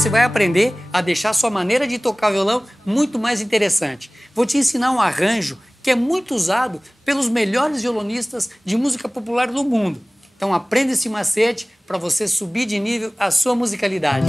você vai aprender a deixar sua maneira de tocar violão muito mais interessante. Vou te ensinar um arranjo que é muito usado pelos melhores violonistas de música popular do mundo. Então aprenda esse macete para você subir de nível a sua musicalidade.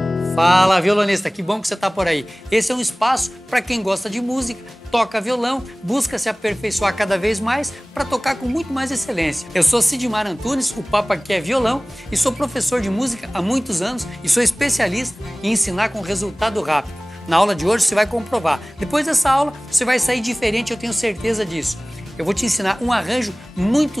Fala, violonista, que bom que você está por aí. Esse é um espaço para quem gosta de música, toca violão, busca se aperfeiçoar cada vez mais para tocar com muito mais excelência. Eu sou Sidmar Antunes, o papo aqui é violão e sou professor de música há muitos anos e sou especialista em ensinar com resultado rápido. Na aula de hoje você vai comprovar. Depois dessa aula você vai sair diferente, eu tenho certeza disso. Eu vou te ensinar um arranjo muito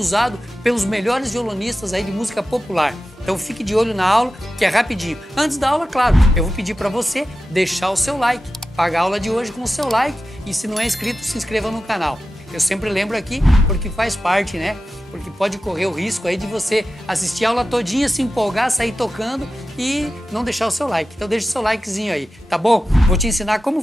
usado pelos melhores violonistas aí de música popular. Então fique de olho na aula, que é rapidinho. Antes da aula, claro, eu vou pedir para você deixar o seu like. Paga a aula de hoje com o seu like e se não é inscrito, se inscreva no canal. Eu sempre lembro aqui porque faz parte, né? Porque pode correr o risco aí de você assistir a aula todinha, se empolgar, sair tocando e não deixar o seu like. Então deixa o seu likezinho aí, tá bom? Vou te ensinar como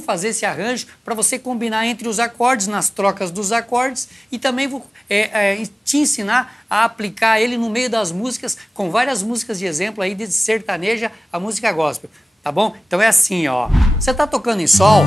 fazer esse arranjo para você combinar entre os acordes, nas trocas dos acordes e também vou é, é, te ensinar a aplicar ele no meio das músicas, com várias músicas de exemplo aí de sertaneja a música gospel, tá bom? Então é assim, ó. Você tá tocando em sol,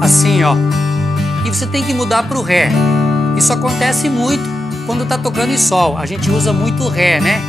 assim, ó e você tem que mudar para o Ré. Isso acontece muito quando está tocando em Sol. A gente usa muito Ré, né?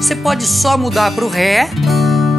Você pode só mudar para o Ré,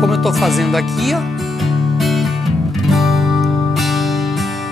como eu estou fazendo aqui, ó.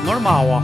Normal, ó.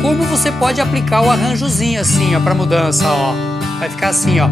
Como você pode aplicar o arranjozinho assim, ó, para mudança, ó. Vai ficar assim, ó.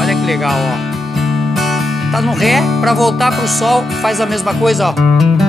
Olha que legal, ó. Tá no Ré, para voltar para o Sol, faz a mesma coisa, ó.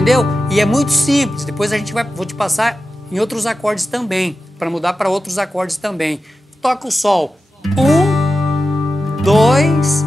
Entendeu? E é muito simples. Depois a gente vai, vou te passar em outros acordes também, para mudar para outros acordes também. Toca o sol. Um, dois,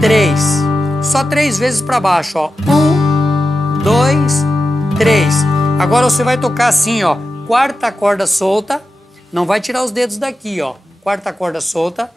três. Só três vezes para baixo, ó. Um, dois, três. Agora você vai tocar assim, ó. Quarta corda solta. Não vai tirar os dedos daqui, ó. Quarta corda solta.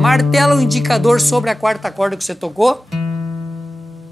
Martela o indicador sobre a quarta corda que você tocou.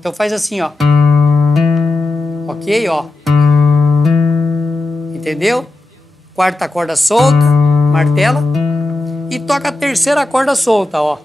Então faz assim, ó. Ok, ó. Entendeu? Quarta corda solta, martela. E toca a terceira corda solta, ó.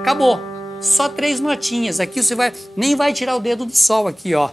Acabou. Só três notinhas. Aqui você vai nem vai tirar o dedo do sol aqui, ó.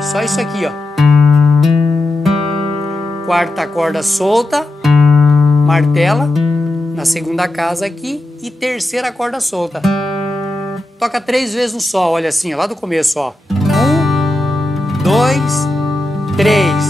Só isso aqui, ó. Quarta corda solta, martela na segunda casa aqui e terceira corda solta. Toca três vezes no Sol, olha assim, lá do começo, ó. Um, dois, três.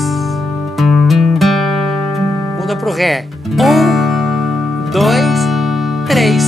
Muda pro Ré. Um, dois, três.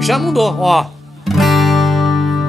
Já mudou, ó.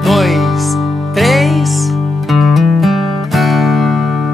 Dois, três.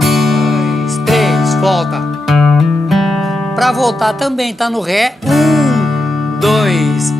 Dois, três. Volta. Pra voltar também tá no Ré. Um, dois,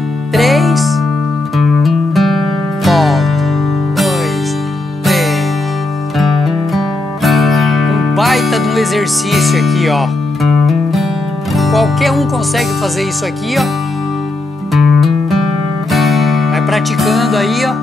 exercício aqui, ó. Qualquer um consegue fazer isso aqui, ó. Vai praticando aí, ó.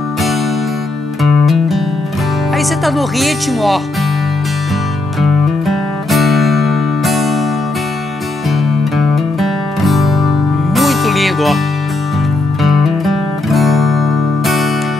Aí você tá no ritmo, ó. Muito lindo, ó.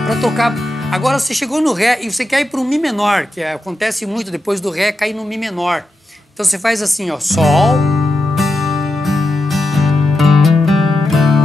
Pra tocar Agora você chegou no Ré e você quer ir para um Mi menor, que é, acontece muito depois do Ré cair no Mi menor. Então você faz assim, ó, Sol.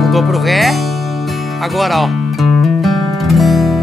Mudou para o Ré. Agora, ó,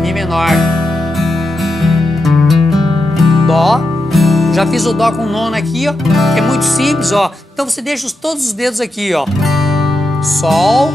Mi menor. Dó. Já fiz o Dó com nono aqui, ó, que é muito simples, ó. Então você deixa todos os dedos aqui, ó. Sol.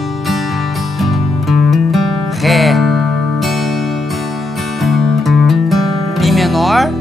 Ré. menor,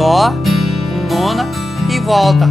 Dó, nona e volta.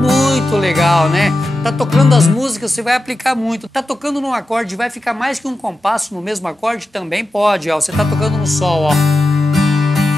Muito legal, né? Tá tocando as músicas, você vai aplicar muito. Tá tocando num acorde, vai ficar mais que um compasso no mesmo acorde? Também pode, ó. Você tá tocando no sol, ó.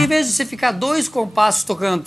Em vez de você ficar dois compassos tocando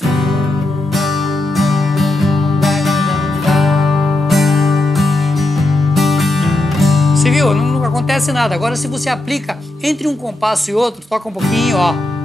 Você viu? Não, acontece nada. Agora, se você aplica entre um compasso e outro, toca um pouquinho, ó.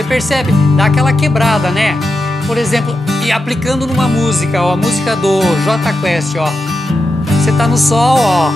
Você percebe? Dá aquela quebrada, né? Por exemplo, e aplicando numa música, ó, a música do J Quest, ó. Você tá no sol, ó.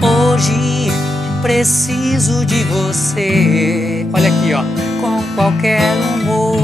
Hoje preciso de você. Olha aqui, ó. Com qualquer humor.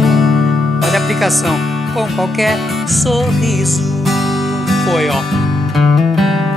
Olha a aplicação. Com qualquer sorriso. Foi, ó.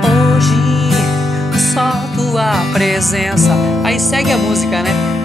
Hoje só tua presença. Aí segue a música, né?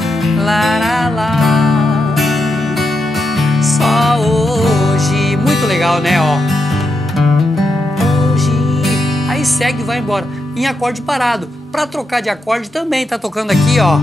Lá. Só hoje. Muito legal, né, ó. Hoje. Aí segue e vai embora. Em acorde parado. Para trocar de acorde também tá tocando aqui, ó.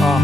Ó.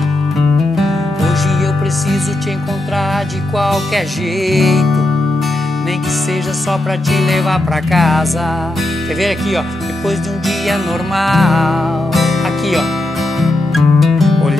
Hoje eu preciso te encontrar de qualquer jeito, nem que seja só para te levar para casa. Quer ver aqui, ó? Depois de um dia normal. Aqui, ó.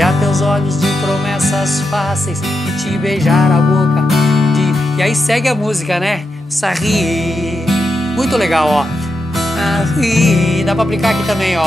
Olhar teus olhos de promessas fáceis e te beijar a boca. De... E aí segue a música, né? Sarri. Muito legal, ó. E dá pra aplicar aqui também, ó.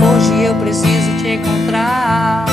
Hoje eu preciso te encontrar.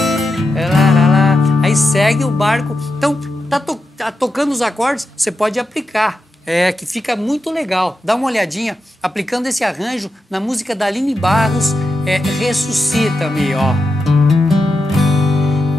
Aí segue o barco. Então, tá, to tá tocando os acordes, você pode aplicar. É, que fica muito legal. Dá uma olhadinha, aplicando esse arranjo na música da Aline Barros, é, Ressuscita-me, ó.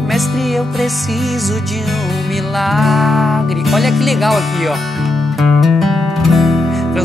Mestre, eu preciso de um milagre. Olha que legal aqui, ó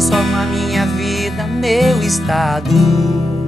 transforma minha vida, meu estado.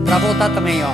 Pra voltar também, ó.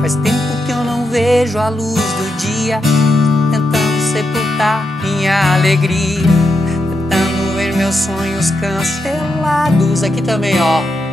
Faz tempo que eu não vejo a luz do dia, tentando sepultar minha alegria, tentando ver meus sonhos cancelados. Aqui também, ó.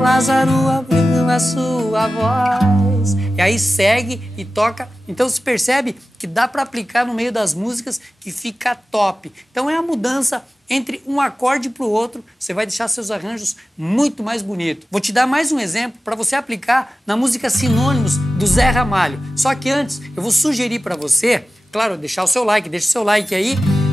Lázaro abriu a sua voz. E aí segue e toca. Então se percebe que dá para aplicar no meio das músicas que fica top. Então é a mudança entre um acorde para o outro, você vai deixar seus arranjos muito mais bonitos. Vou te dar mais um exemplo para você aplicar na música Sinônimos do Zé Ramalho. Só que antes eu vou sugerir para você, claro, deixar o seu like, deixa o seu like aí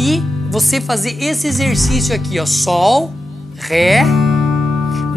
e você fazer esse exercício aqui, ó, Sol, Ré,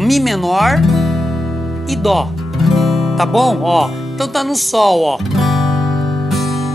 Mi menor e Dó. Tá bom? Ó, então tá no Sol, ó.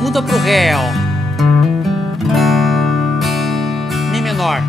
Muda pro Ré, ó. Mi menor.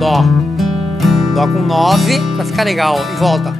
Dó. Dó com nove pra ficar legal. E volta.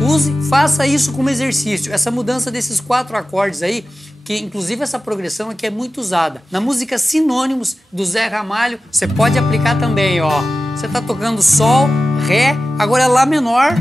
Use, faça isso como exercício. Essa mudança desses quatro acordes aí, que inclusive essa progressão aqui é muito usada. Na música Sinônimos do Zé Ramalho, você pode aplicar também, ó. Você está tocando Sol, Ré, agora é Lá menor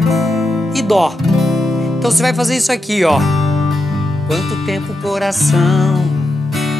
e Dó. Então você vai fazer isso aqui, ó. Quanto tempo o coração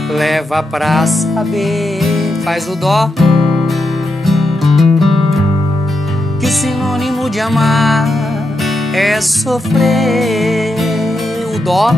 leva pra saber? Faz o Dó. Que o sinônimo de amar é sofrer o dó.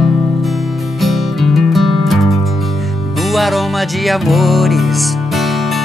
No aroma de amores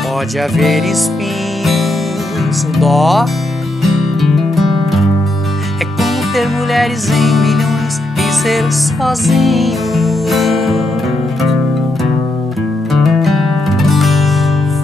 pode haver espinhos o dó. É como ter mulheres em milhões e ser sozinho.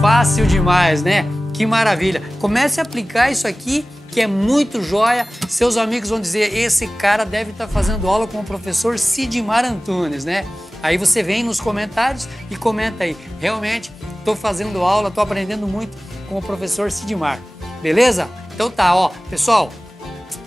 Fácil demais né? Que maravilha. Comece a aplicar isso aqui que é muito joia. Seus amigos vão dizer: esse cara deve estar tá fazendo aula com o professor Sidmar Antunes, né? Aí você vem nos comentários e comenta aí. Realmente, estou fazendo aula, estou aprendendo muito com o professor Sidmar. Beleza? Então tá, ó. Pessoal,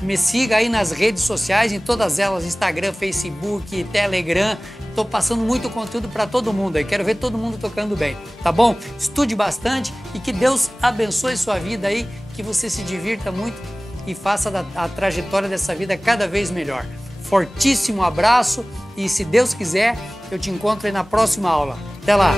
me siga aí nas redes sociais, em todas elas, Instagram, Facebook, Telegram. Estou passando muito conteúdo para todo mundo aí. Quero ver todo mundo tocando bem, tá bom? Estude bastante e que Deus abençoe sua vida aí que você se divirta muito e faça a trajetória dessa vida cada vez melhor. Fortíssimo abraço e se Deus quiser, eu te encontro aí na próxima aula. Até lá!